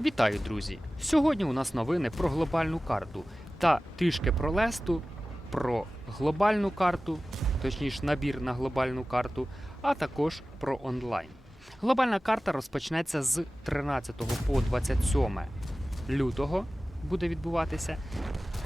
Вітаю, друзі! Сьогодні у нас новини про глобальну карту та трішки про лесту, про глобальну карту, точніше набір на глобальну карту, а також про онлайн. Глобальна карта розпочнеться з 13 по 27 лютого буде відбуватися.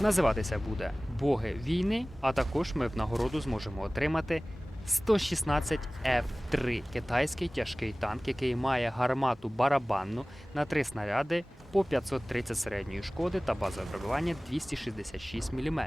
Називатися буде Боги війни, а також ми в нагороду зможемо отримати 116 F3 китайський тяжкий танк, який має гармату барабанну на 3 снаряди по 530 середньої шкоди та базове пробивання 266 мм.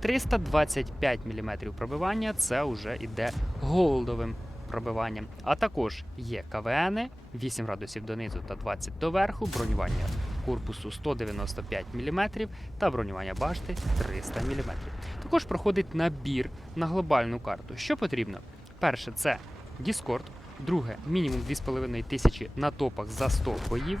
325 мм пробивання це вже іде голдовим пробиванням. А також є КВН 8 градусів донизу та 20 доверху, бронювання корпусу 195 мм та бронювання башти 300 мм. Також проходить набір на глобальну карту. Що потрібно? Перше це Discord, друге мінімум 2,5 тисячі на топах за 100 боїв,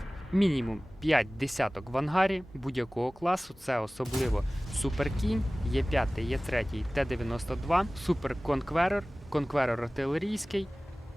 мінімум 5 десяток в ангарі будь-якого класу. Це особливо Суперкінь, є 5 є 3 Т-92, Супер Конкверер, Конкверер артилерійський,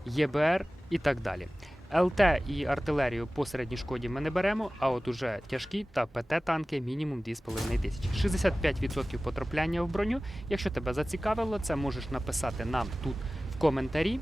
ЄБР і так далі. ЛТ і артилерію по середній шкоді ми не беремо, а от уже тяжкі та ПТ-танки мінімум 2,5 тисячі. 65% потрапляння в броню. Якщо тебе зацікавило, це можеш написати нам тут в коментарі.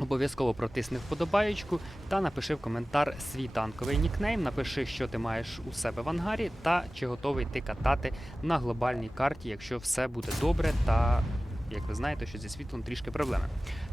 Обов'язково протисни вподобаєчку та напиши в коментар свій танковий нікнейм, напиши, що ти маєш у себе в ангарі, та чи готовий ти катати на глобальній карті, якщо все буде добре та. Як ви знаєте, що зі світлом трішки проблеми.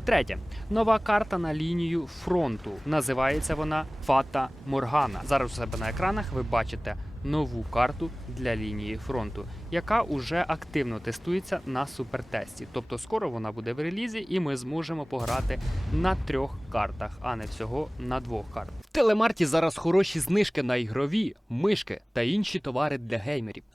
Третє. Нова карта на лінію фронту. Називається вона Фата Моргана. Зараз у себе на екранах ви бачите нову карту для лінії фронту, яка уже активно тестується на супертесті. Тобто скоро вона буде в релізі, і ми зможемо пограти на трьох картах, а не всього на двох картах. В телемарті зараз хороші знижки на ігрові, мишки та інші товари для геймерів,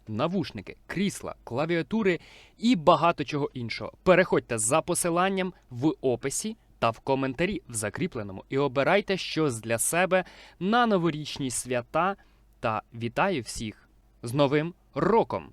навушники, крісла, клавіатури і багато чого іншого. Переходьте за посиланням в описі. Та в коментарі в закріпленому і обирайте щось для себе на новорічні свята та вітаю всіх з Новим роком!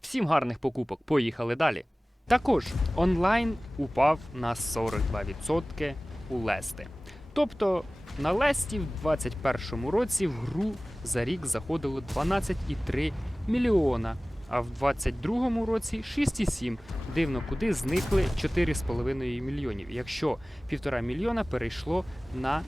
Всім гарних покупок! Поїхали далі! Також онлайн упав на 42% у Лести. Тобто на Лесті в 2021 році в гру за рік заходило 12,3 мільйона, а в 2022 році 6,7. Дивно, куди зникли 4,5 мільйонів, якщо півтора мільйона перейшло на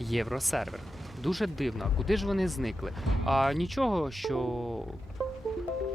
євросервер. Дуже дивно, куди ж вони зникли? А нічого, що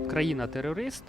країна-терорист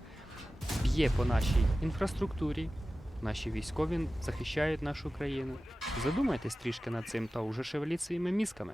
б'є по нашій інфраструктурі, наші військові захищають нашу країну. Задумайтесь трішки над цим та уже шевеліть своїми мізками.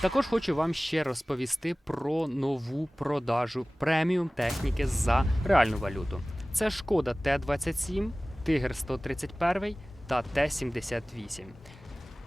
Також хочу вам ще розповісти про нову продажу преміум техніки за реальну валюту. Це шкода Т-27, Тигр 131 та Т-78.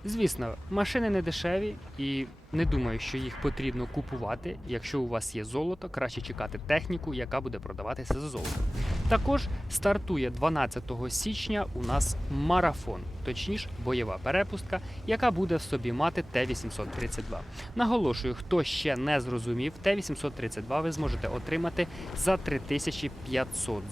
Звісно, машини не дешеві і не думаю, що їх потрібно купувати. Якщо у вас є золото, краще чекати техніку, яка буде продаватися за золото. Також стартує 12 січня у нас марафон, точніше бойова перепустка, яка буде в собі мати Т-832. Наголошую, хто ще не зрозумів, Т-832 ви зможете отримати за 3500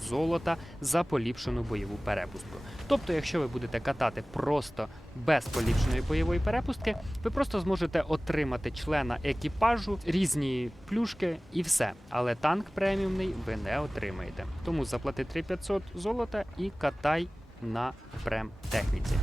золота за поліпшену бойову перепустку. Тобто, якщо ви будете катати просто без поліпшеної бойової перепустки, ви просто зможете отримати члена екіпажу, різні плюшки і все. Але танк преміумний ви не отримаєте. Тому заплати 3500 золота і катай на прем техніці.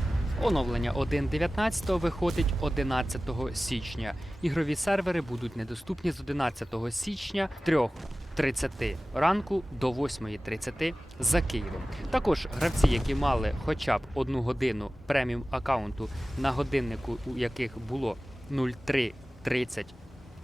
Оновлення 1.19 виходить 11 січня. Ігрові сервери будуть недоступні з 11 січня 3.30 ранку до 8.30 за Києвом. Також гравці, які мали хоча б одну годину преміум аккаунту на годиннику, у яких було 03.30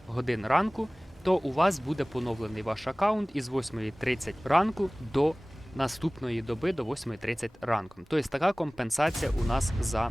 годин ранку, то у вас буде поновлений ваш аккаунт із 8.30 ранку до наступної доби до 8.30 ранком. Тобто така компенсація у нас за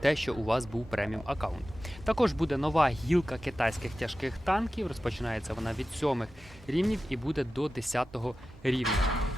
те, що у вас був преміум аккаунт. Також буде нова гілка китайських тяжких танків. Розпочинається вона від 7 рівнів і буде до 10 рівня.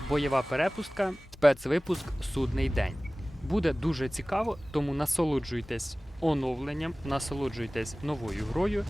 Бойова перепустка, спецвипуск судний день. Буде дуже цікаво, тому насолоджуйтесь оновленням, насолоджуйтесь новою грою,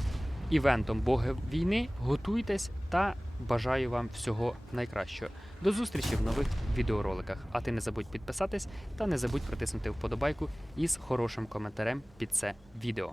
івентом Боги війни, готуйтесь та бажаю вам всього найкращого. До зустрічі в нових відеороликах. А ти не забудь підписатись та не забудь протиснути вподобайку із хорошим коментарем під це відео.